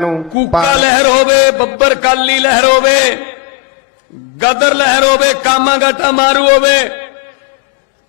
ਨੂੰ ਕੂਕਾ ਲਹਿਰ ਹੋਵੇ ਬੱਬਰ ਕਾਲੀ ਲਹਿਰ ਹੋਵੇ ਗਦਰ ਲਹਿਰ ਹੋਵੇ ਕਾਮਾ ਗਾਟਾ ਮਾਰੂ ਹੋਵੇ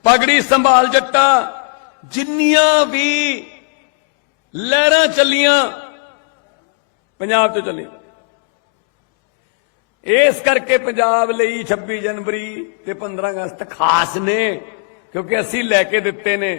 ਪਗੜੀ ਸੰਭਾਲ ਜੱਟਾ ਜਿੰਨੀਆਂ ਵੀ ਲਹਿਰਾਂ ਚੱਲੀਆਂ ਪੰਜਾਬ ਤੋਂ ਚੱਲੀਆਂ। ਇਸ ਕਰਕੇ ਪੰਜਾਬ ਲਈ 26 ਜਨਵਰੀ ਤੇ 15 ਅਗਸਤ ਖਾਸ ਨੇ ਕਿਉਂਕਿ ਅਸੀਂ ਲੈ ਕੇ ਦਿੱਤੇ ਨੇ।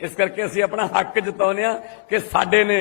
ਇਸ ਕਰਕੇ ਅਸੀਂ ਆਪਣਾ ਹੱਕ ਜਤਾਉਂਦੇ ਆ ਕਿ ਸਾਡੇ ਨੇ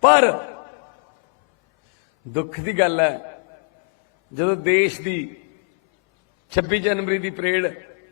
ਪਰ ਦੁੱਖ ਦੀ ਗੱਲ ਹੈ, ਜਦੋਂ ਦੇਸ਼ ਦੀ 26 ਜਨਵਰੀ ਦੀ ਪਰੇਡ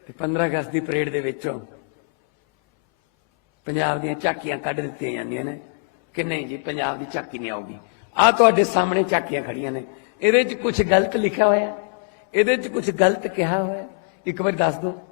ਤੇ 15 ਅਗਸਤ ਦੀ ਪਰੇਡ ਦੇ ਵਿੱਚੋਂ ਪੰਜਾਬ ਦੀਆਂ ਝਾਕੀਆਂ ਕੱਢ ਦਿੱਤੀਆਂ ਜਾਂਦੀਆਂ ਨੇ, ਕਿ ਨਹੀਂ ਜੀ, ਪੰਜਾਬ ਦੀ ਝਾਕੀ ਨਹੀਂ ਆਉਗੀ ਆ ਤੁਹਾਡੇ ਸਾਹਮਣੇ ਝਾਕੀਆਂ ਖੜੀਆਂ ਨੇ। ਇਹਦੇ 'ਚ ਕੁਝ ਗਲਤ ਲਿਖਿਆ ਹੋਇਆ ਇਹਦੇ 'ਚ ਕੁਝ ਗਲਤ ਕਿਹਾ ਹੋਇਆ ਇੱਕ ਵਾਰ ਦੱਸ ਦਿਓ।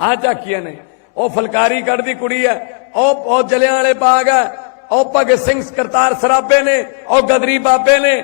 ਆ ਝਾਕੀਆਂ ਨੇ। ਉਹ ਫਲਕਾਰੀ ਕੱਢਦੀ ਕੁੜੀ ਹੈ। ਉਹ ਉਹ ਜਲਿਆਂ ਵਾਲੇ ਬਾਗ ਹੈ। ਉਹ ਭਗਤ ਸਿੰਘ ਕਰਤਾਰ ਸਰਾਬੇ ਨੇ, ਉਹ ਗਦਰੀ ਬਾਬੇ ਨੇ।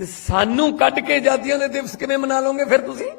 ਤੇ ਸਾਨੂੰ ਕੱਢ ਕੇ ਆਜ਼ਾਦੀਆਂ ਦੇ ਦਿਵਸ ਕਿਵੇਂ ਮਨਾ ਲਓਗੇ ਫਿਰ ਤੁਸੀਂ?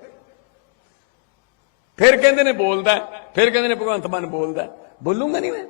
ਫਿਰ ਕਹਿੰਦੇ ਨੇ ਬੋਲਦਾ ਫਿਰ ਕਹਿੰਦੇ ਨੇ ਭਗਵੰਤ ਮਾਨ ਬੋਲਦਾ ਬੋਲੂਗਾ ਬੋਲੂੰਗਾ ਨਹੀਂ ਮੈਂ?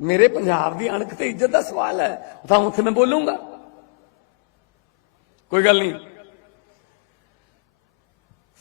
ਮੇਰੇ ਪੰਜਾਬ ਦੀ ਅਣਖ ਤੇ ਇੱਜ਼ਤ ਦਾ ਸਵਾਲ ਹੈ, ਤਾਂ ਉੱਥੇ ਮੈਂ ਬੋਲੂੰਗਾ। ਕੋਈ ਗੱਲ ਨਹੀਂ।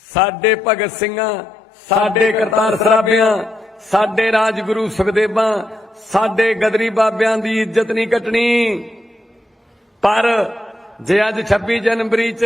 ਸਾਡੇ ਭਗਤ ਸਿੰਘਾਂ, ਸਾਡੇ ਕਰਤਾਰ ਸਰਾਬਿਆਂ ਸਾਡੇ ਰਾਜਗੁਰੂ ਸੁਖਦੇਵਾਂ, ਸਾਡੇ ਗਦਰੀ ਬਾਬਿਆਂ ਦੀ ਇੱਜ਼ਤ ਨਹੀਂ ਕੱਟਣੀ। ਪਰ ਜੇ ਅੱਜ 26 ਜਨਵਰੀ 'ਚ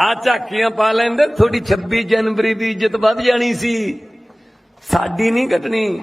ਆ ਝਾਕੀਆਂ ਪਾ ਲੈਂਦੇ ਥੋੜੀ 26 ਜਨਵਰੀ ਦੀ ਇੱਜ਼ਤ ਵੱਧ ਜਾਣੀ ਸੀ। ਸਾਡੀ ਨਹੀਂ ਕੱਟਣੀ।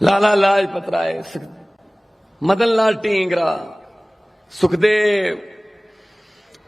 ਲਾਲਾ ਲਾਜਪਤ ਰਾਏ ਮਦਨ ਲਾਲ ਢੀਂਗਰਾ, ਸੁਖਦੇਵ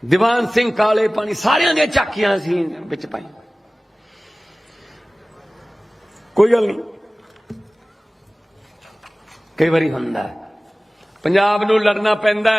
ਦੀਵਾਨ ਸਿੰਘ ਕਾਲੇ ਪਾਣੀ ਸਾਰਿਆਂ ਦੀਆਂ ਝਾਕੀਆਂ ਅਸੀਂ ਵਿੱਚ ਪਾਈਆਂ ਕੋਈ ਗੱਲ ਨਹੀਂ। ਕਈ ਵਾਰੀ ਹੁੰਦਾ ਪੰਜਾਬ ਨੂੰ ਲੜਨਾ ਪੈਂਦਾ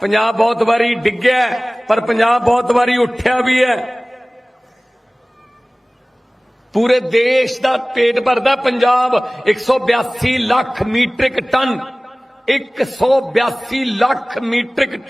ਪੰਜਾਬ ਬਹੁਤ ਵਾਰੀ ਡਿੱਗਿਆ ਪਰ ਪੰਜਾਬ ਬਹੁਤ ਵਾਰੀ ਉੱਠਿਆ ਵੀ ਹੈ। ਪੂਰੇ ਦੇਸ਼ ਦਾ ਪੇਟ ਭਰਦਾ Punjab 182 lakh metric ton 182 lakh metric ton.